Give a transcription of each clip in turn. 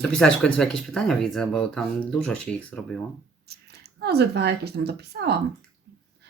Dopisałaś w końcu jakieś pytania, widzę, bo tam dużo się ich zrobiło. No, ze dwa jakieś tam dopisałam.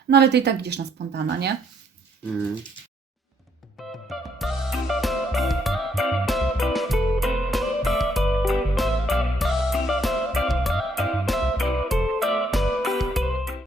No, ale ty i tak idziesz na spontana, nie? Mm.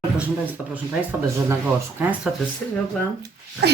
Proszę Państwa, proszę Państwa, bez żadnego oszukaństwa, to jest Sylwia Plan.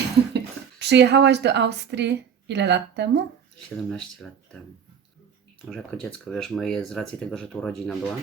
Przyjechałaś do Austrii ile lat temu? 17 lat temu. Może jako dziecko, wiesz, moje z racji tego, że tu rodzina była,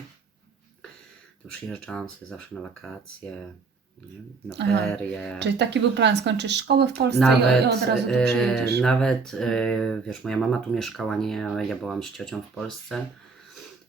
to przyjeżdżałam sobie zawsze na wakacje, nie? na Aha. ferie. Czyli taki był plan, skończysz szkołę w Polsce i, Nawet, i od razu tu e, przyjedziesz? nawet e, wiesz, moja mama tu mieszkała, nie, ale ja byłam z ciocią w Polsce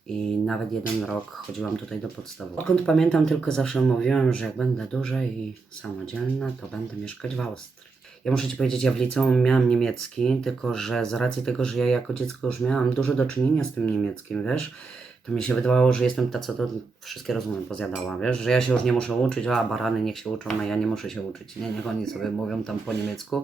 i nawet jeden rok chodziłam tutaj do podstawowej. Odkąd pamiętam, tylko zawsze mówiłam, że jak będę duża i samodzielna, to będę mieszkać w Austrii. Ja muszę Ci powiedzieć, ja w liceum miałam niemiecki, tylko że z racji tego, że ja jako dziecko już miałam dużo do czynienia z tym niemieckim, wiesz, to mi się wydawało, że jestem ta, co to wszystkie rozumy pozjadała, wiesz, że ja się już nie muszę uczyć, a barany niech się uczą, a ja nie muszę się uczyć, nie, niech oni sobie mówią tam po niemiecku.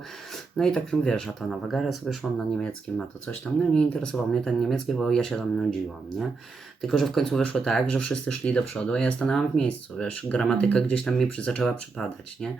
No i tak, wiesz, a to na wagarę sobie szłam na niemieckim, a to coś tam, no nie interesował mnie ten niemiecki, bo ja się tam nudziłam, nie. Tylko, że w końcu wyszło tak, że wszyscy szli do przodu, a ja stanęłam w miejscu, wiesz, gramatyka gdzieś tam mi przy, zaczęła przypadać, nie.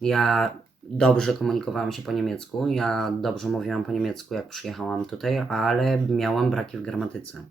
Ja dobrze komunikowałam się po niemiecku, ja dobrze mówiłam po niemiecku, jak przyjechałam tutaj, ale miałam braki w gramatyce.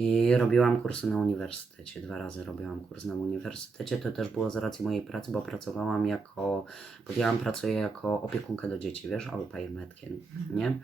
I robiłam kursy na uniwersytecie. Dwa razy robiłam kurs na uniwersytecie. To też było z racji mojej pracy, bo pracowałam jako, podjęłam pracę jako opiekunka do dzieci, wiesz, Mädchen, nie?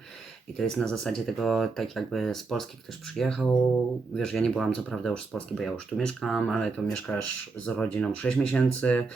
I to jest na zasadzie tego, tak jakby z Polski ktoś przyjechał, wiesz, ja nie byłam co prawda już z Polski, bo ja już tu mieszkam, ale tu mieszkasz z rodziną 6 miesięcy,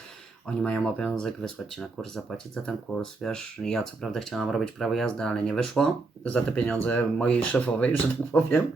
oni mają obowiązek wysłać Cię na kurs, zapłacić za ten kurs, wiesz, ja co prawda chciałam robić prawo jazdy, ale nie wyszło za te pieniądze mojej szefowej, że tak powiem,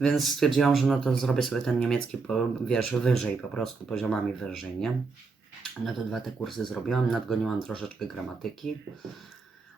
więc stwierdziłam, że no to zrobię sobie ten niemiecki, wiesz, wyżej, po prostu poziomami wyżej, nie? No to dwa te kursy zrobiłam, nadgoniłam troszeczkę gramatyki,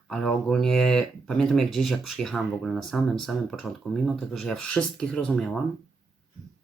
ale ogólnie pamiętam jak gdzieś, jak przyjechałam w ogóle na samym, samym początku, mimo tego, że ja wszystkich rozumiałam,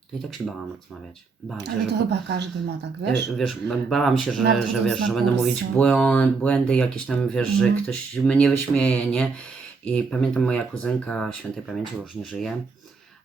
to i tak się bałam rozmawiać. Bałam się, Ale że to chyba każdy ma tak, wiesz? Wiesz, wiesz bałam się, że, że, wiesz, że będę mówić błąd, błędy jakieś tam, wiesz, że Mhm. ktoś mnie wyśmieje, nie? I pamiętam moja kuzynka, świętej pamięci, już nie żyje,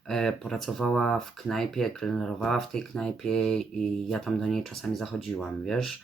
e, pracowała w knajpie, kelnerowała w tej knajpie i ja tam do niej czasami zachodziłam, wiesz?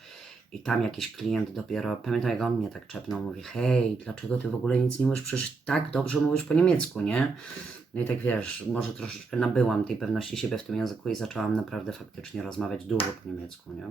I tam jakiś klient dopiero, pamiętam jak on mnie tak czepnął, mówi, hej, dlaczego ty w ogóle nic nie mówisz, przecież tak dobrze mówisz po niemiecku, nie? No i tak wiesz, może troszeczkę nabyłam tej pewności siebie w tym języku i zaczęłam naprawdę faktycznie rozmawiać dużo po niemiecku, nie?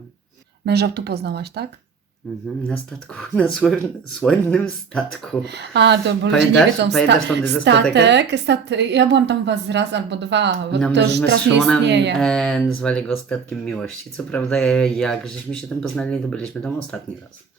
Męża tu poznałaś, tak? Mhm, na statku, na słynnym, słynnym statku. A, to bo ludzie nie wiedzą. Pamiętasz tą statek, stat... Ja byłam tam chyba raz albo dwa, bo No, to już teraz nie istnieje. e, nazwali go statkiem miłości. Co prawda, jak żeśmy się tam poznali, to byliśmy tam ostatni raz.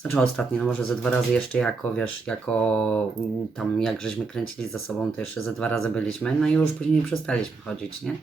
Znaczy ostatni, no może ze dwa razy jeszcze jako, wiesz, jako mm, tam jak żeśmy kręcili za sobą, to jeszcze ze dwa razy byliśmy, no i już później przestaliśmy chodzić, nie?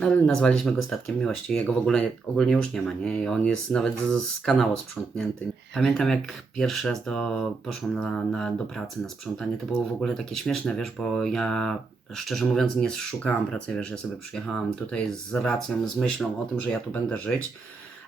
No ale nazwaliśmy go statkiem miłości. Jego w ogóle ogólnie już nie ma, nie? I on jest nawet z, z kanału sprzątnięty. Pamiętam jak pierwszy raz do, poszłam na, na, do pracy na sprzątanie, to było w ogóle takie śmieszne, wiesz, bo ja szczerze mówiąc nie szukałam pracy, wiesz, ja sobie przyjechałam tutaj z racją, z myślą o tym, że ja tu będę żyć,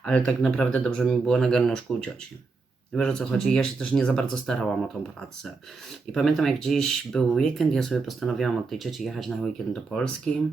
ale tak naprawdę dobrze mi było na garnuszku u cioci. Wiesz o co chodzi? Ja się też nie za bardzo starałam o tą pracę. I pamiętam, jak dziś był weekend, ja sobie postanowiłam od tej cioci jechać na weekend do Polski.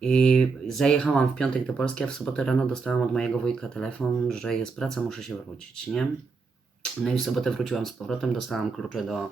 I zajechałam w piątek do Polski, a w sobotę rano dostałam od mojego wujka telefon, że jest praca, muszę się wrócić, nie? No i w sobotę wróciłam z powrotem, dostałam klucze do,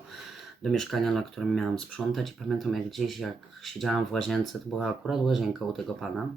do mieszkania, na którym miałam sprzątać. I pamiętam, jak gdzieś, jak siedziałam w łazience, to była akurat łazienka u tego pana.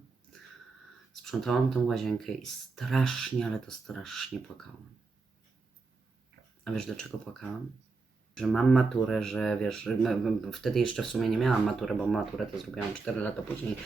Sprzątałam tą łazienkę i strasznie, ale to strasznie płakałam. A wiesz dlaczego płakałam? Że mam maturę, że wiesz, m- wtedy jeszcze w sumie nie miałam matury, bo maturę to zrobiłam 4 lata później,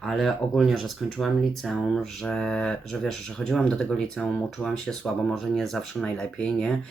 ale ogólnie, że skończyłam liceum, że, że wiesz, że chodziłam do tego liceum, uczyłam się słabo, może nie zawsze najlepiej, nie?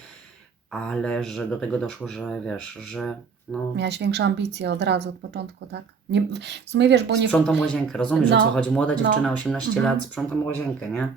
Ale że do tego doszło, że wiesz, że no... Miałaś większe ambicje od razu, od początku, tak? Nie, w sumie wiesz, bo nie... Sprzątam łazienkę, rozumiesz o No, co chodzi? Młoda no. dziewczyna, 18 Mhm. lat, sprzątam łazienkę, nie?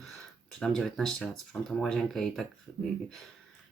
Czy tam 19 lat, sprzątam łazienkę i tak... I,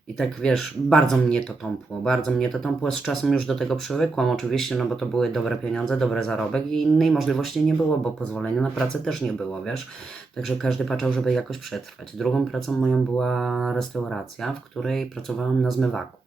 i tak wiesz, bardzo mnie to tąpło, bardzo mnie to tąpło. Z czasem już do tego przywykłam, oczywiście, no bo to były dobre pieniądze, dobry zarobek i innej możliwości nie było, bo pozwolenia na pracę też nie było, wiesz. Także każdy patrzał, żeby jakoś przetrwać. Drugą pracą moją była restauracja, w której pracowałam na zmywaku.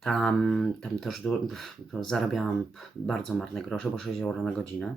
Tam, tam też zarabiałam bardzo marne grosze, bo 6 euro na godzinę.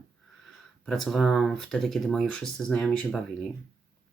Pracowałam wtedy, kiedy moi wszyscy znajomi się bawili.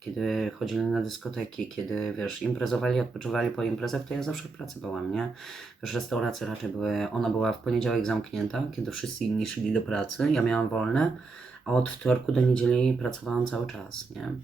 Kiedy chodzili na dyskoteki, kiedy, wiesz, imprezowali, odpoczywali po imprezach, to ja zawsze w pracy byłam, nie? Wiesz, restauracje raczej były, ona była w poniedziałek zamknięta, kiedy wszyscy inni szli do pracy, ja miałam wolne, a od wtorku do niedzieli pracowałam cały czas, nie?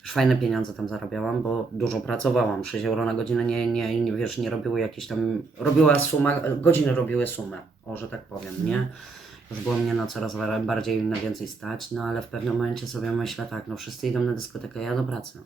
Już fajne pieniądze tam zarabiałam, bo dużo pracowałam. 6 euro na godzinę nie, nie, nie, wiesz, nie robiły jakieś tam. Robiła suma, godziny robiły sumę, o że tak powiem, nie? Już było mnie na coraz bardziej na więcej stać, no ale w pewnym momencie sobie myślę tak, no wszyscy idą na dyskotekę, ja do pracy.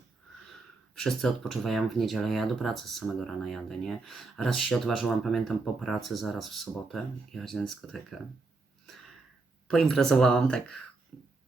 Wszyscy odpoczywają w niedzielę, ja do pracy z samego rana jadę, nie? Raz się odważyłam, pamiętam, po pracy, zaraz w sobotę, jechać na dyskotekę. Poimprezowałam tak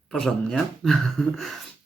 porządnie.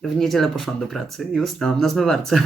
W niedzielę poszłam do pracy i usnęłam na zmywarce.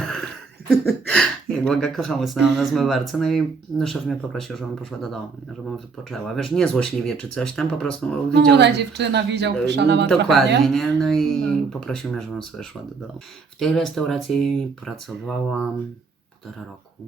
Jak Łaga kocham, usnęłam na zmywarce. No i no, szef mnie poprosił, żebym poszła do domu, żebym wypoczęła. Wiesz, nie złośliwie czy coś tam, po prostu widział... młoda dziewczyna, widział, szalała Dokładnie, trochę, nie? nie? No i No. poprosił mnie, żebym sobie szła do domu. W tej restauracji pracowałam półtora roku.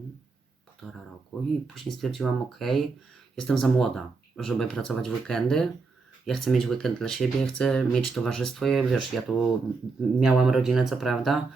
Półtora roku i później stwierdziłam, ok, jestem za młoda, żeby pracować w weekendy. Ja chcę mieć weekend dla siebie, chcę mieć towarzystwo. Ja, wiesz, ja tu miałam rodzinę, co prawda,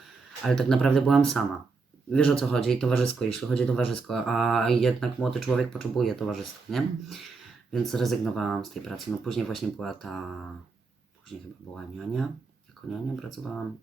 ale tak naprawdę byłam sama. Wiesz o co chodzi, towarzysko, jeśli chodzi o towarzysko, a jednak młody człowiek potrzebuje towarzystwa, nie? Więc zrezygnowałam z tej pracy. No później właśnie była ta, później chyba była niania, jako niania pracowałam.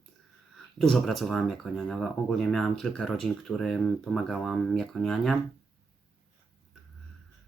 Dużo pracowałam jako niania. Ogólnie miałam kilka rodzin, którym pomagałam jako niania.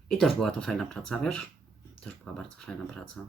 I też była to fajna praca, wiesz? Też była bardzo fajna praca.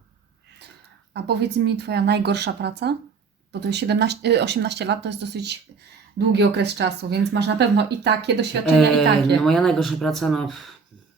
A powiedz mi, twoja najgorsza praca? Bo to jest 17, y, 18 lat, to jest dosyć długi okres czasu, więc masz na pewno i takie doświadczenia, i Eee, takie. No moja najgorsza praca, no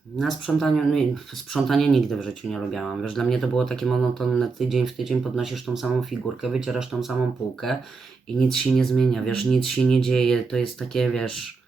na sprzątaniu, no, sprzątanie nigdy w życiu nie lubiałam. Wiesz, dla mnie to było takie monotonne, tydzień w tydzień podnosisz tą samą figurkę, wycierasz tą samą półkę i nic się nie zmienia, wiesz, nic się nie dzieje, to jest takie, wiesz,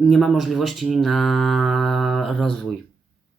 nie ma możliwości na rozwój,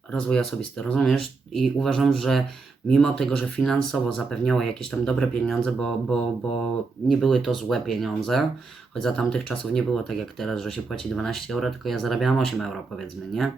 rozwój osobisty, rozumiesz? I uważam, że mimo tego, że finansowo zapewniało jakieś tam dobre pieniądze, bo, bo, bo nie były to złe pieniądze, choć za tamtych czasów nie było tak jak teraz, że się płaci 12 euro, tylko ja zarabiałam 8 euro powiedzmy, nie?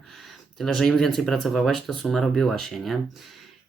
Tyle, że im więcej pracowałaś, to suma robiła się, nie?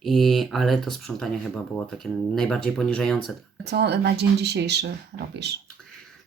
I, ale to sprzątanie chyba było takie najbardziej poniżające. Co na dzień dzisiejszy robisz?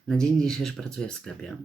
Na dzień dzisiejszy pracuję w sklepie.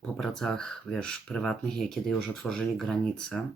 Po pracach, wiesz, prywatnych, i kiedy już otworzyli granice,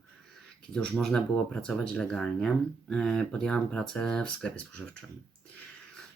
kiedy już można było pracować legalnie, yy, podjęłam pracę w sklepie spożywczym.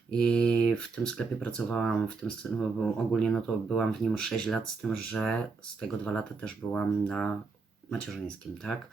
I w tym sklepie pracowałam, w tym, no, ogólnie no to byłam w nim 6 lat, z tym, że z tego 2 lata też byłam na macierzyńskim, tak?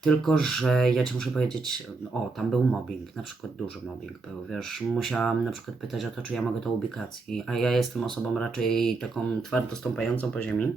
Tylko, że ja ci muszę powiedzieć, o, tam był mobbing, na przykład duży mobbing był, wiesz, musiałam na przykład pytać o to, czy ja mogę do ubikacji, a ja jestem osobą raczej taką twardo stąpającą po ziemi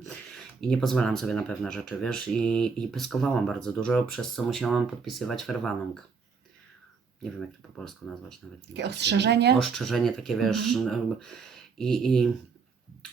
i nie pozwalam sobie na pewne rzeczy, wiesz, i, i pyskowałam bardzo dużo, przez co musiałam podpisywać verwanung. Nie wiem, jak to po polsku nazwać nawet. Takie ostrzeżenie? Ostrzeżenie takie, wiesz, no, i, i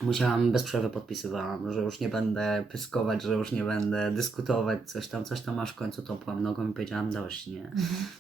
musiałam bez przerwy podpisywałam, że już nie będę pyskować, że już nie będę dyskutować, coś tam, coś tam, aż w końcu topłam nogą i powiedziałam dość, nie.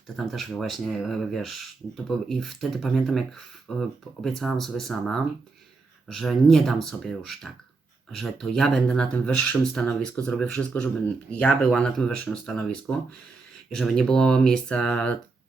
To tam też właśnie, e, wiesz, to był, i wtedy pamiętam, jak e, obiecałam sobie sama, że nie dam sobie już tak, że to ja będę na tym wyższym stanowisku, zrobię wszystko, żeby ja była na tym wyższym stanowisku i żeby nie było miejsca,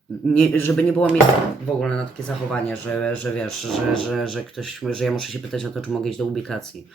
nie, żeby nie było miejsca w ogóle na takie zachowanie, że, że wiesz, że, że, że ktoś, że ja muszę się pytać o to, czy mogę iść do ubikacji.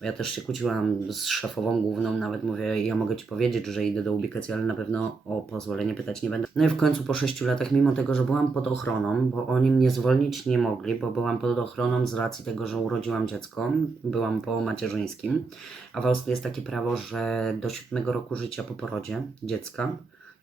Bo ja też się kłóciłam z szefową główną, nawet mówię, ja mogę Ci powiedzieć, że idę do ubikacji, ale na pewno o pozwolenie pytać nie będę. No i w końcu po sześciu latach, mimo tego, że byłam pod ochroną, bo oni mnie zwolnić nie mogli, bo byłam pod ochroną z racji tego, że urodziłam dziecko, byłam po macierzyńskim, a w Austrii jest takie prawo, że do siódmego roku życia po porodzie dziecka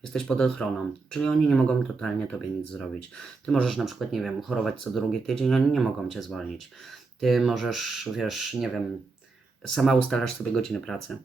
jesteś pod ochroną, czyli oni nie mogą totalnie tobie nic zrobić. Ty możesz na przykład, nie wiem, chorować co drugi tydzień, oni nie mogą cię zwolnić. Ty możesz, wiesz, nie wiem, sama ustalasz sobie godziny pracy.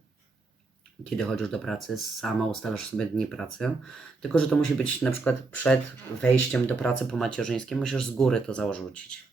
Kiedy chodzisz do pracy, sama ustalasz sobie dni pracy. Tylko, że to musi być na przykład przed wejściem do pracy po macierzyńskim, musisz z góry to zarzucić.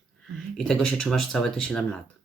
I tego się trzymasz całe te 7 lat.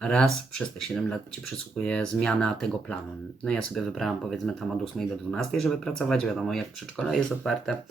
Raz przez te 7 lat ci przysługuje zmiana tego planu. No ja sobie wybrałam powiedzmy tam od 8 do 12, żeby pracować. Wiadomo, jak przedszkole jest otwarte.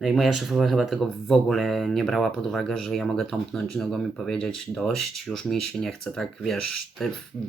No i moja szefowa chyba tego w ogóle nie brała pod uwagę, że ja mogę tąpnąć nogą i powiedzieć dość, już mi się nie chce tak, wiesz,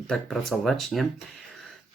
tak pracować, nie?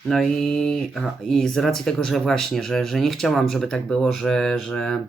No i, a, i z racji tego, że właśnie, że, że nie chciałam, żeby tak było, że, że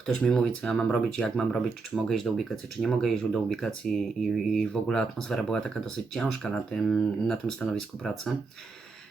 ktoś mi mówi, co ja mam robić, jak mam robić, czy mogę iść do ubikacji, czy nie mogę iść do ubikacji i, i w ogóle atmosfera była taka dosyć ciężka na tym, na tym stanowisku pracy.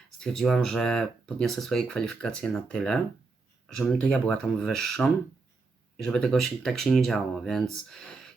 Stwierdziłam, że podniosę swoje kwalifikacje na tyle, żebym to ja była tam wyższą i żeby tego się, tak się nie działo, więc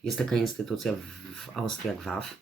jest taka instytucja w, w Austrii jak WAF.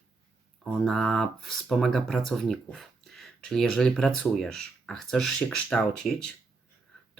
Ona wspomaga pracowników. Czyli jeżeli pracujesz, a chcesz się kształcić,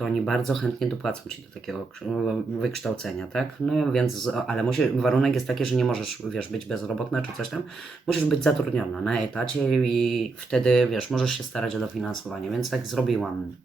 to oni bardzo chętnie dopłacą ci do takiego kształ- wykształcenia, tak? No więc, ale musi, warunek jest taki, że nie możesz, wiesz, być bezrobotna czy coś tam. Musisz być zatrudniona na etacie i wtedy, wiesz, możesz się starać o dofinansowanie, więc tak zrobiłam.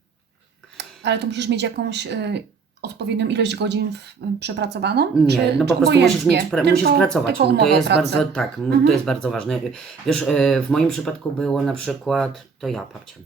Ale to musisz mieć jakąś y, odpowiednią ilość godzin y, przepracowaną? Nie, czy, no po prostu musisz, mieć, pra- musisz pracować. No, to jest pracy. bardzo, tak, Mhm. to jest bardzo ważne. Wiesz, y, w moim przypadku było na przykład, to ja papciem.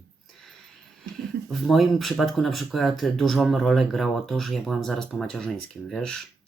W moim przypadku na przykład dużą rolę grało to, że ja byłam zaraz po macierzyńskim, wiesz.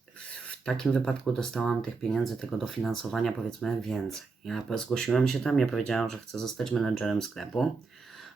W takim wypadku dostałam tych pieniędzy, tego dofinansowania powiedzmy więcej. Ja zgłosiłam się tam, ja powiedziałam, że chcę zostać menedżerem sklepu,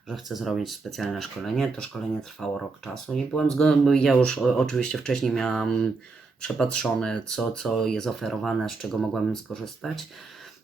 że chcę zrobić specjalne szkolenie. To szkolenie trwało rok czasu i byłam zgodna, ja już oczywiście wcześniej miałam przepatrzone, co, co jest oferowane, z czego mogłabym skorzystać.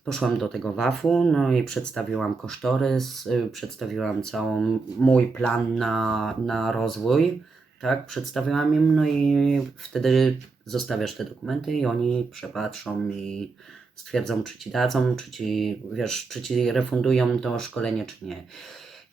Poszłam do tego WAF-u, no i przedstawiłam kosztorys, y, przedstawiłam całą mój plan na, na rozwój, tak, przedstawiłam im, no i wtedy zostawiasz te dokumenty i oni przepatrzą i stwierdzą, czy ci dadzą, czy ci, wiesz, czy ci refundują to szkolenie, czy nie.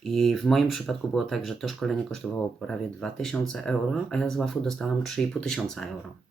I w moim przypadku było tak, że to szkolenie kosztowało prawie 2000 euro, a ja z WAF-u dostałam 3500 euro.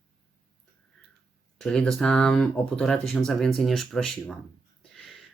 Czyli dostałam o półtora tysiąca więcej niż prosiłam.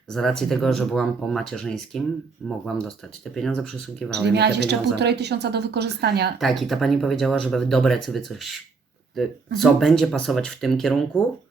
Z racji tego, że byłam po macierzyńskim, mogłam dostać. Te pieniądze przysługiwały Czyli mi miałaś te jeszcze pieniądze. półtorej tysiąca do wykorzystania. Tak, i ta pani powiedziała, żeby dobrać sobie coś, Mhm. co będzie pasować w tym kierunku,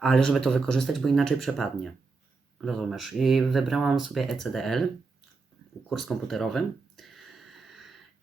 ale żeby to wykorzystać, bo inaczej przepadnie. Rozumiesz? I wybrałam sobie E ECDL, kurs komputerowy.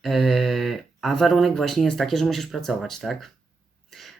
Yy, a warunek właśnie jest taki, że musisz pracować, tak?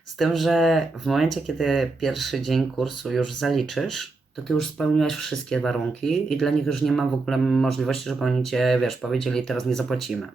Z tym, że w momencie, kiedy pierwszy dzień kursu już zaliczysz, to ty już spełniłaś wszystkie warunki i dla nich już nie ma w ogóle możliwości, żeby oni cię, wiesz, powiedzieli, teraz nie zapłacimy.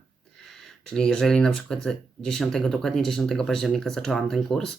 Czyli jeżeli na przykład 10, dokładnie 10 października zaczęłam ten kurs,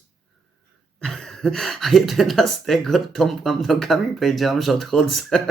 a 11 tąpłam nogami i powiedziałam, że odchodzę.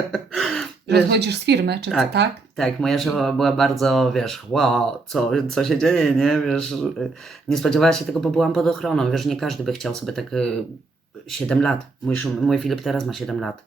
Że odchodzisz z firmy, czy Tak. tak? Tak, moja szefa była bardzo, wiesz, wow, co, co się dzieje, nie, wiesz, y, nie spodziewała się tego, bo byłam pod ochroną, wiesz, nie każdy by chciał sobie tak y, 7 lat, mój, mój Filip teraz ma 7 lat,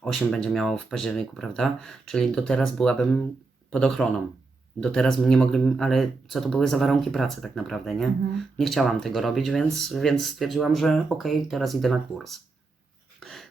8 będzie miał w październiku, prawda, czyli do teraz byłabym pod ochroną, do teraz nie moglibym, ale co to były za warunki pracy tak naprawdę, nie, Mhm. nie chciałam tego robić, więc, więc stwierdziłam, że okej, teraz idę na kurs.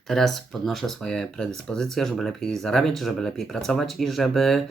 Teraz podnoszę swoje predyspozycje, żeby lepiej zarabiać, żeby lepiej pracować i żeby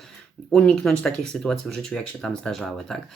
uniknąć takich sytuacji w życiu, jak się tam zdarzały, tak?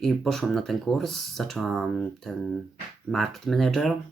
I poszłam na ten kurs, zaczęłam ten Market Manager.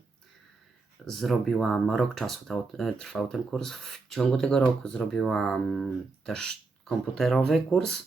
Zrobiłam rok czasu to, trwał ten kurs. W ciągu tego roku zrobiłam też komputerowy kurs.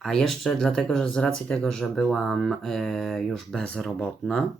A jeszcze dlatego, że z racji tego, że byłam e, już bezrobotna,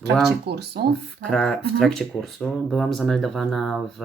W trakcie kursu. w, tak? w trakcie kursu byłam zameldowana w,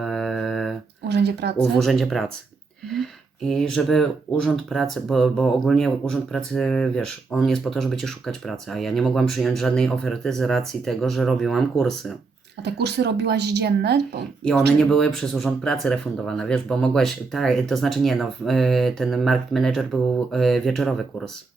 Urzędzie Pracy. w Urzędzie Pracy. Mhm. I żeby Urząd Pracy, bo, bo ogólnie Urząd Pracy, wiesz, on jest po to, żeby Ci szukać pracy, a ja nie mogłam przyjąć żadnej oferty z racji tego, że robiłam kursy. A te kursy robiłaś dzienne? Bo... I one nie były przez Urząd Pracy refundowane, wiesz, bo mogłaś, tak, to znaczy nie, no, y, ten Market Manager był y, wieczorowy kurs.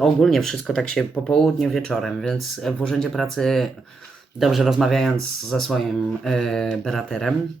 Ogólnie wszystko tak się po południu, wieczorem, więc w Urzędzie Pracy, dobrze rozmawiając ze swoim y, beraterem,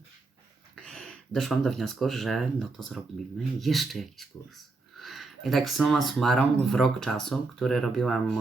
doszłam do wniosku, że no to zrobimy jeszcze jakiś kurs. I tak summa summarum w rok czasu, który robiłam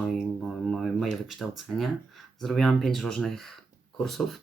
moje wykształcenie, zrobiłam pięć różnych kursów.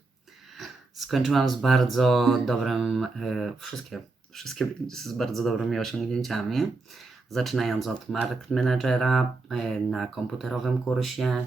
Skończyłam z bardzo dobrym, e, wszystkie, wszystkie z bardzo dobrymi osiągnięciami. Zaczynając od market managera e, na komputerowym kursie.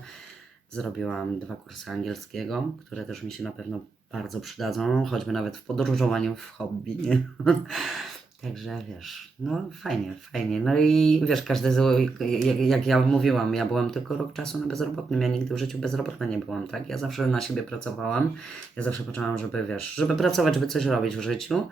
Zrobiłam dwa kursy angielskiego, które też mi się na pewno bardzo przydadzą, choćby nawet w podróżowaniu w hobby. Także wiesz, no fajnie, fajnie. No i wiesz, każdy, z- jak, jak ja mówiłam, ja byłam tylko rok czasu na bezrobotnym, ja nigdy w życiu bezrobotna nie byłam, tak? Ja zawsze na siebie pracowałam, ja zawsze poczęłam, żeby wiesz, żeby pracować, żeby coś robić w życiu.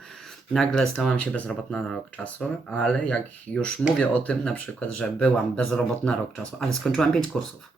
Nagle stałam się bezrobotna na rok czasu, ale jak już mówię o tym na przykład, że byłam bezrobotna rok czasu, ale skończyłam pięć kursów.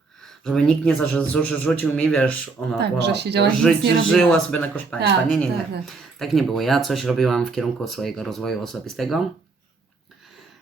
Żeby nikt nie zarzucił mi, wiesz, ona Tak, że siedziałaś ży, żyła sobie na koszt państwa. Tak, nie, nie, nie. tak, tak. Tak nie było. Ja coś robiłam w kierunku swojego rozwoju osobistego.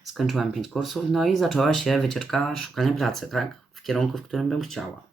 Skończyłam pięć kursów, no i zaczęła się wycieczka szukania pracy, tak? W kierunku, w którym bym chciała.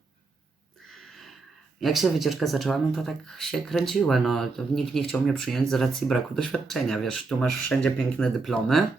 Jak się wycieczka zaczęła, no to tak się kręciła, no nikt nie chciał mnie przyjąć z racji braku doświadczenia, wiesz, tu masz wszędzie piękne dyplomy,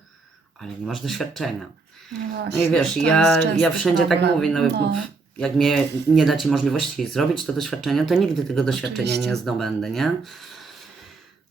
ale nie masz doświadczenia. No, No właśnie, i wiesz, ja, ja wszędzie tak problem. mówię, no, No. Jak mnie nie da Ci możliwości zrobić to doświadczenie, to nigdy tego doświadczenia Oczywiście. nie zdobędę, nie?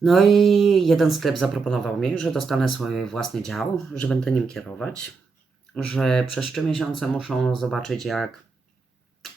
No i jeden sklep zaproponował mi, że dostanę swój własny dział, że będę nim kierować, że przez trzy miesiące muszą zobaczyć jak,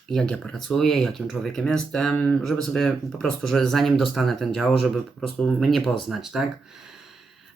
jak ja pracuję, jakim człowiekiem jestem, żeby sobie po prostu, że zanim dostanę ten dział, żeby po prostu mnie poznać, tak?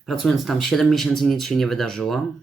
Pracując tam 7 miesięcy nic się nie wydarzyło.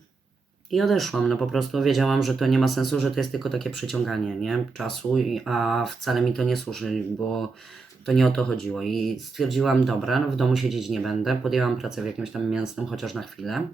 I odeszłam, no po prostu wiedziałam, że to nie ma sensu, że to jest tylko takie przyciąganie, nie? Czasu, a wcale mi to nie służy, bo to nie o to chodziło. I stwierdziłam, dobra, no w domu siedzieć nie będę. Podjęłam pracę w jakimś tam mięsnym, chociaż na chwilę,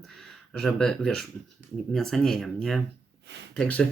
żeby, wiesz, mięsa nie jem, nie? Także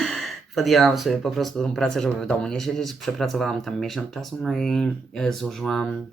podjęłam sobie po prostu tą pracę, żeby w domu nie siedzieć. Przepracowałam tam miesiąc czasu, no i e, złożyłam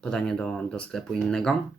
podanie do, do sklepu innego.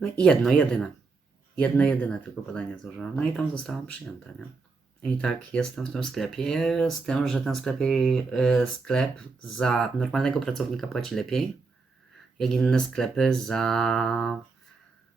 No jedno, jedyne. Jedno, jedyne tylko podanie złożyłam. No i tam zostałam przyjęta, nie? I tak jestem w tym sklepie, z tym, że ten sklepie, y, sklep za normalnego pracownika płaci lepiej, jak inne sklepy za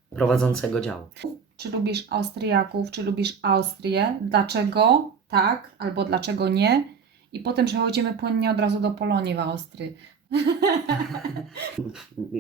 prowadzącego działu. Czy lubisz Austriaków, czy lubisz Austrię? Dlaczego tak, albo dlaczego nie? I potem przechodzimy płynnie od razu do Polonii w Austrii.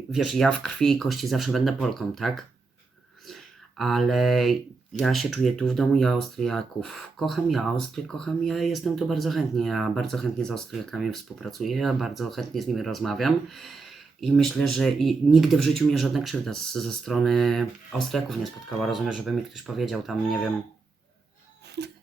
Wiesz, ja w krwi i kości zawsze będę Polką, tak? Ale ja się czuję tu w domu, ja Austriaków kocham, ja Austrię kocham, ja jestem tu bardzo chętnie, ja bardzo chętnie z Austriakami współpracuję, ja bardzo chętnie z nimi rozmawiam. I myślę, że i nigdy w życiu mnie żadna krzywda z, ze strony Austriaków nie spotkała. Rozumiesz, żeby mi ktoś powiedział tam, nie wiem,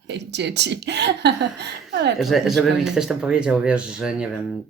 Dzieci. Że, żeby mi ktoś tam powiedział, wiesz, że nie wiem,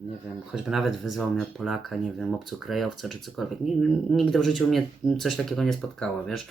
nie wiem, choćby nawet wyzwał mnie od Polaka, nie wiem, obcokrajowca czy cokolwiek. Ni- Nigdy w życiu mnie coś takiego nie spotkało, wiesz.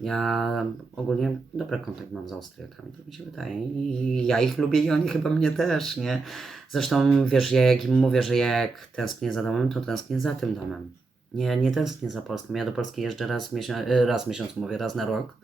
Ja ogólnie dobry kontakt mam z Austriakami, to mi się wydaje. I ja ich lubię i oni chyba mnie też, nie? Zresztą, wiesz, ja jak im mówię, że ja jak tęsknię za domem, to tęsknię za tym domem. Nie, nie tęsknię za Polską. Ja do Polski jeżdżę raz miesiąc, raz w miesiącu, mówię, raz na rok.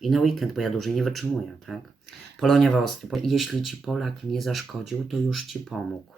I na weekend, bo ja dłużej nie wytrzymuję, tak? Polonia w Austrii. Jeśli ci Polak nie zaszkodził, to już ci pomógł.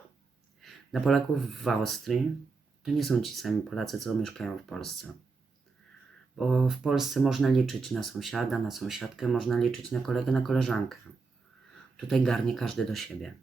Na Polaków w Austrii to nie są ci sami Polacy, co mieszkają w Polsce. Bo w Polsce można liczyć na sąsiada, na sąsiadkę, można liczyć na kolegę, na koleżankę. Tutaj garnie każdy do siebie.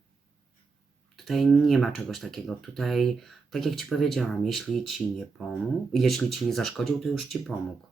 Tutaj nie ma czegoś takiego. Tutaj, tak jak ci powiedziałam, jeśli ci nie pomógł, jeśli ci nie zaszkodził, to już ci pomógł.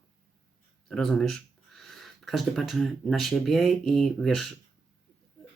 Rozumiesz? Każdy patrzy na siebie i wiesz,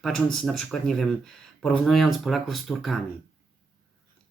patrząc na przykład, nie wiem, porównując Polaków z Turkami.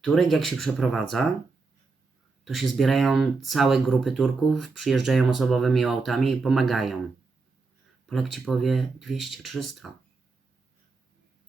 Turek jak się przeprowadza, to się zbierają całe grupy Turków, przyjeżdżają osobowymi autami i pomagają. Polak ci powie 200, 300.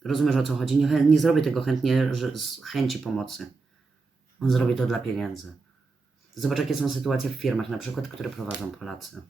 Rozumiesz o co chodzi? Nie, nie zrobię tego chętnie że z chęci pomocy. On zrobi to dla pieniędzy. Zobacz, jakie są sytuacje w firmach, na przykład, które prowadzą Polacy.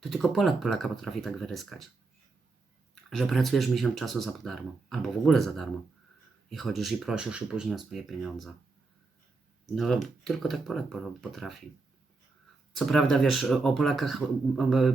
To tylko Polak Polaka potrafi tak wyryskać. Że pracujesz miesiąc czasu za darmo, albo w ogóle za darmo. I chodzisz i prosisz i później o swoje pieniądze. No, tylko tak Polak po- potrafi. Co prawda, wiesz, o Polakach,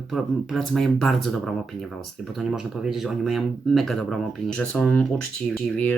Po- Polacy mają bardzo dobrą opinię w Austrii, bo to nie można powiedzieć, oni mają mega dobrą opinię, że są uczciwi,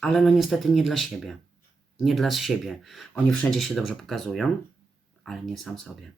ale no niestety nie dla siebie. Nie dla siebie. Oni wszędzie się dobrze pokazują, ale nie sam sobie.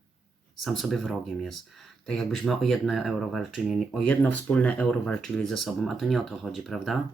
Sam sobie wrogiem jest. Tak jakbyśmy o jedno euro walczyli, o jedno wspólne euro walczyli ze sobą, a to nie o to chodzi, prawda?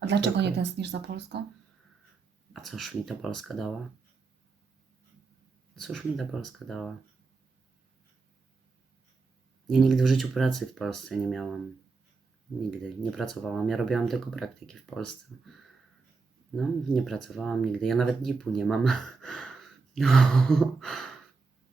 A dlaczego nie tęsknisz za Polską? A cóż mi ta Polska dała? Cóż mi ta Polska dała? Ja nigdy w życiu pracy w Polsce nie miałam. Nigdy. Nie pracowałam. Ja robiłam tylko praktyki w Polsce. No, nie pracowałam nigdy. Ja nawet NIP-u nie mam.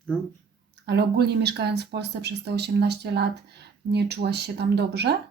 No, Ale ogólnie mieszkając w Polsce przez te 18 lat, nie czułaś się tam dobrze?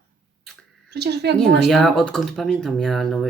Przecież jak nie no, byłaś ja tam... odkąd pamiętam, ja no,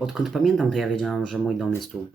odkąd pamiętam, to ja wiedziałam, że mój dom jest tu.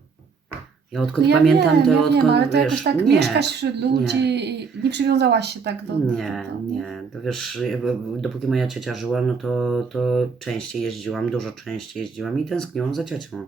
Ja odkąd No ja pamiętam, wiem, to ja odkąd, wiem, ale to wiesz, jakoś tak nie, mieszkasz wśród ludzi i nie przywiązałaś się tak do... Nie, do, do... nie. To wiesz, jakby dopóki moja ciocia żyła, no to, to częściej jeździłam, dużo częściej jeździłam i tęskniłam za ciocią.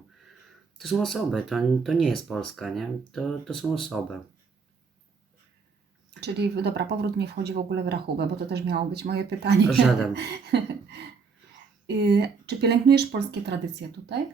To są osoby, to, to nie jest Polska, nie? To, to są osoby. Czyli dobra, powrót nie wchodzi w ogóle w rachubę, bo to też miało być moje pytanie. Żaden. Y, Czy pielęgnujesz polskie tradycje tutaj?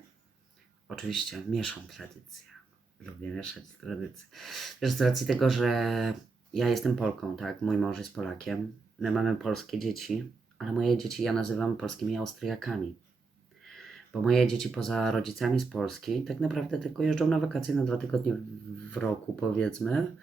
Oczywiście mieszam tradycje. Lubię mieszać tradycje. Wiesz, z racji tego, że ja jestem Polką, tak? Mój mąż jest Polakiem. My mamy polskie dzieci, ale moje dzieci ja nazywam polskimi Austriakami. Bo moje dzieci poza rodzicami z Polski tak naprawdę tylko jeżdżą na wakacje na dwa tygodnie w roku, powiedzmy,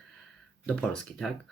do Polski, tak?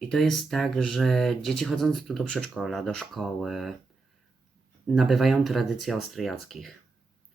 I to jest tak, że dzieci chodząc tu do przedszkola, do szkoły, nabywają tradycji austriackich.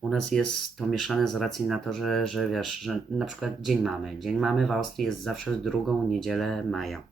U nas jest to mieszane z racji na to, że, że wiesz, że na przykład Dzień Mamy. Dzień Mamy w Austrii jest zawsze w drugą niedzielę maja.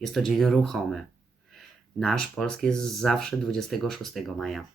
Jest to dzień ruchomy. Nasz polski jest zawsze 26 maja.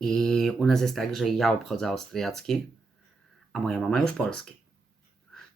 I u nas jest tak, że ja obchodzę austriacki, a moja mama już polski.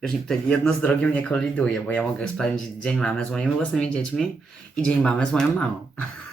Wiesz, jedno z drugim nie koliduje, bo ja mogę spędzić Dzień Mamy z moimi własnymi dziećmi i Dzień Mamy z moją mamą.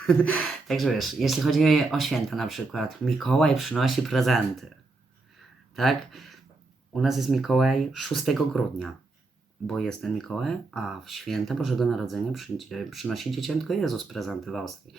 Także wiesz, jeśli chodzi o święta na przykład, Mikołaj przynosi prezenty, tak? U nas jest Mikołaj 6 grudnia, bo jest Mikołaj, a w święta Bożego Narodzenia przyjdzie, przynosi Dzieciątko Jezus prezenty w Austrii.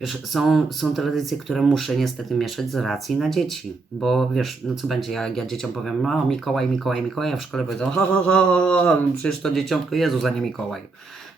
Wiesz, są, są tradycje, które muszę niestety mieszać z racji na dzieci, bo wiesz, no co będzie, jak ja dzieciom powiem, no Mikołaj, Mikołaj, Mikołaj, a w szkole powiedzą, ha, ha, ha, przecież to Dzieciątko Jezus, a nie Mikołaj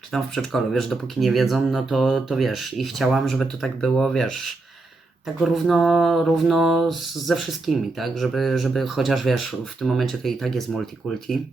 czy tam w przedszkolu, wiesz, dopóki nie wiedzą, no to, to wiesz, i chciałam, żeby to tak było, wiesz, tak równo, równo ze wszystkimi, tak, żeby, żeby chociaż, wiesz, w tym momencie to i tak jest multikulti,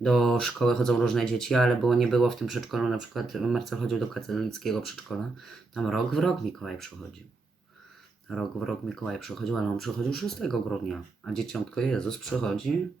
do szkoły chodzą różne dzieci, ale było, nie było w tym przedszkolu, na przykład Marcel chodził do katolickiego przedszkola, tam rok w rok Mikołaj przychodzi. Rok w rok Mikołaj przychodził, ale on przychodził 6 grudnia, a dzieciątko Jezus przychodzi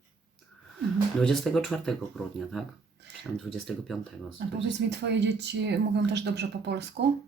24 grudnia, tak? Czy tam 25. A powiedz mi, twoje dzieci mówią też dobrze po polsku?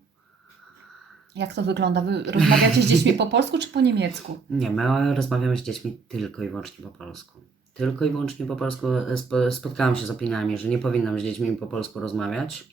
Jak to wygląda? Wy rozmawiacie z dziećmi po polsku czy po niemiecku? Nie, my rozmawiamy z dziećmi tylko i wyłącznie po polsku. Tylko i wyłącznie po polsku. Spo- Spotkałam się z opiniami, że nie powinnam z dziećmi po polsku rozmawiać,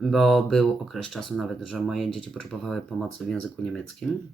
bo był okres czasu nawet, że moje dzieci potrzebowały pomocy w języku niemieckim.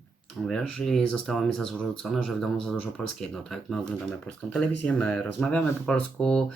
Wiesz, i zostało mi zarzucone, że w domu za dużo polskiego, tak? My oglądamy polską telewizję, my rozmawiamy po polsku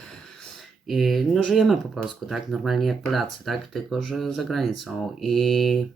i no żyjemy po polsku, tak? Normalnie jak Polacy, tak? Tylko, że za granicą i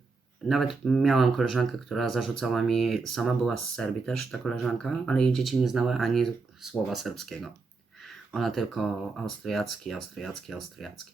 nawet miałam koleżankę, która zarzucała mi, sama była z Serbii też, ta koleżanka, ale jej dzieci nie znały ani słowa serbskiego. Ona tylko austriacki, austriacki, austriacki.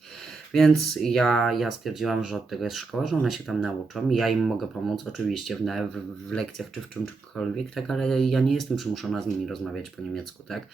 Więc ja, ja stwierdziłam, że od tego jest szkoła, że one się tam nauczą. Ja im mogę pomóc oczywiście w, w, w lekcjach czy w czymkolwiek, tak, ale ja nie jestem przymuszona z nimi rozmawiać po niemiecku, tak.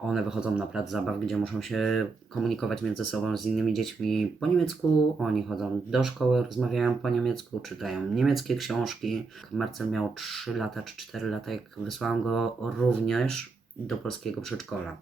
One wychodzą na plac zabaw, gdzie muszą się komunikować między sobą z innymi dziećmi po niemiecku. Oni chodzą do szkoły, rozmawiają po niemiecku, czytają niemieckie książki. Marcel miał 3 lata czy 4 lata, jak wysłałam go również do polskiego przedszkola.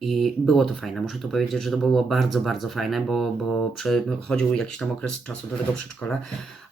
I było to fajne. Muszę to powiedzieć, że to było bardzo, bardzo fajne, bo, bo przechodził jakiś tam okres czasu do tego przedszkola,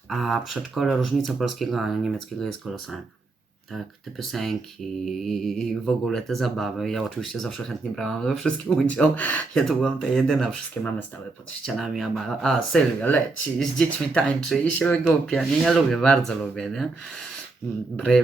a przedszkole, różnica polskiego a niemieckiego jest kolosalna. Tak, te piosenki i w ogóle te zabawy. Ja oczywiście zawsze chętnie brałam we wszystkim udział. Ja tu byłam ta jedyna, wszystkie mamy stały pod ścianami, a, ma, a Sylwia leci, z dziećmi tańczy i się wygłupia. Nie, ja lubię, bardzo lubię, nie?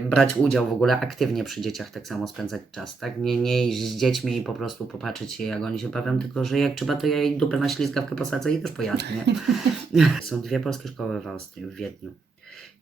Brać udział w ogóle aktywnie przy dzieciach, tak samo spędzać czas, tak? Nie, nie iść z dziećmi i po prostu popatrzeć się, jak oni się bawią, tylko że jak trzeba, to ja jej dupę na ślizgawkę posadzę i też pojadę, nie? Są dwie polskie szkoły w Austrii, w Wiedniu.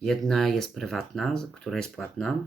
Jedna jest prywatna, która jest płatna.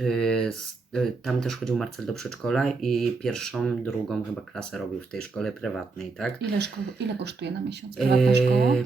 Y, y, Tam też chodził Marcel do przedszkola i pierwszą, drugą chyba klasę robił w tej szkole prywatnej, tak? Ile, szko- ile kosztuje na miesiąc prywatna szkoła? Yy,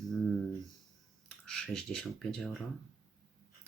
mm, 65 euro.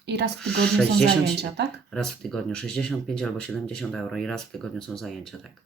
I raz w tygodniu są 60 zajęcia, tak? Raz w tygodniu 65 albo 70 euro i raz w tygodniu są zajęcia, tak.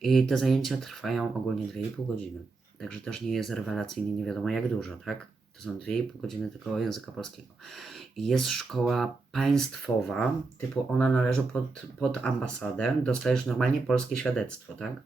I te zajęcia trwają ogólnie 2,5 godziny. Także też nie jest rewelacyjnie nie wiadomo jak dużo, tak? To są 2,5 godziny tylko języka polskiego. Jest szkoła państwowa, typu ona należy pod, pod ambasadę, dostajesz normalnie polskie świadectwo, tak?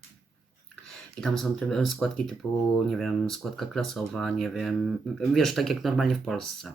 I tam są ty, składki typu, nie wiem, składka klasowa, nie wiem, wiesz, tak jak normalnie w Polsce.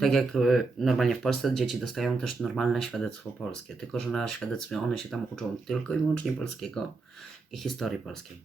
Tak jak y, normalnie w Polsce dzieci dostają też normalne świadectwo polskie, tylko że na świadectwie one się tam uczą tylko i wyłącznie polskiego i historii polskiej.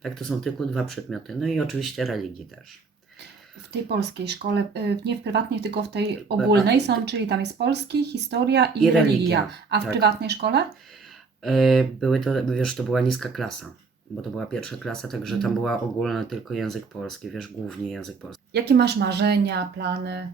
Tak, to są tylko dwa przedmioty. No i oczywiście religii też. W tej polskiej szkole, y, nie w prywatnej, tylko w tej ogólnej są, czyli tam jest polski, historia i, I religia. religia, A w tak. prywatnej szkole? E, Były to, wiesz, to była niska klasa, bo to była pierwsza klasa, także tam Mhm. była ogólna tylko język polski, wiesz, głównie język polski. Jakie masz marzenia, plany?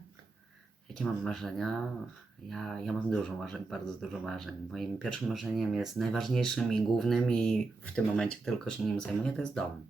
Jakie mam marzenia? Ja, ja mam dużo marzeń, bardzo dużo marzeń. Moim pierwszym marzeniem jest najważniejszym i głównym i w tym momencie tylko się nim zajmuję, to jest dom.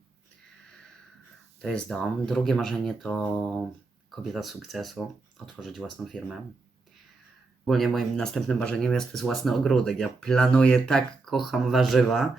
To jest dom. Drugie marzenie to kobieta sukcesu, otworzyć własną firmę. Ogólnie moim następnym marzeniem jest, własny ogródek. Ja planuję, tak kocham warzywa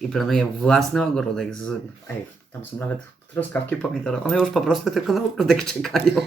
i planuję własny ogródek. Z... Ej, tam są nawet truskawki, pomidory. One już po prostu tylko na ogródek czekają.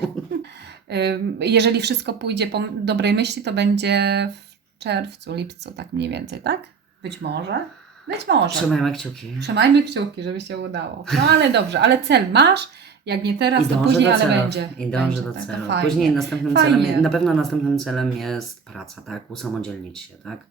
Jeżeli wszystko pójdzie po dobrej myśli, to będzie w czerwcu, lipcu, tak mniej więcej, tak? Być może. Być może. Trzymajmy kciuki. Trzymajmy kciuki, żeby się udało. No ale dobrze, ale cel masz, jak nie teraz, I to później, ale będzie. I dążę będzie, do tak, celu. Później następnym Fajnie. celem, na pewno następnym celem jest praca, tak? Usamodzielnić się, tak?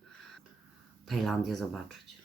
Tajlandię zobaczyć.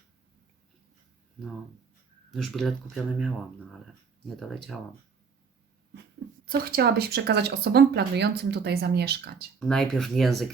No, już bilet kupiony miałam, no ale nie doleciałam. Co chciałabyś przekazać osobom planującym tutaj zamieszkać? Najpierw język.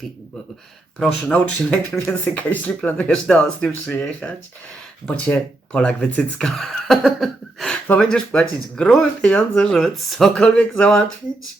Proszę, naucz się najpierw języka, jeśli planujesz do Austrii przyjechać, bo cię Polak wycycka. bo będziesz płacić grube pieniądze, żeby cokolwiek załatwić,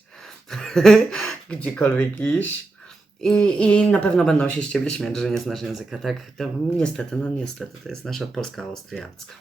gdziekolwiek iść. I, I na pewno będą się z ciebie śmiać, że nie znasz języka, tak? To niestety, no niestety, to jest nasza polska austriacka.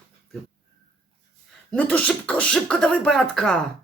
No to szybko, szybko, dawaj Beatka!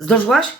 Zdążyłaś?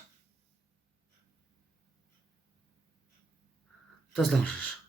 To zdążysz.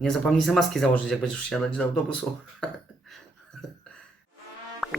Nie zapomnij sobie maski założyć, jak będziesz wsiadać do autobusu.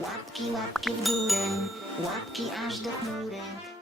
Łapki, łapki w górę, łapki aż do chmurek.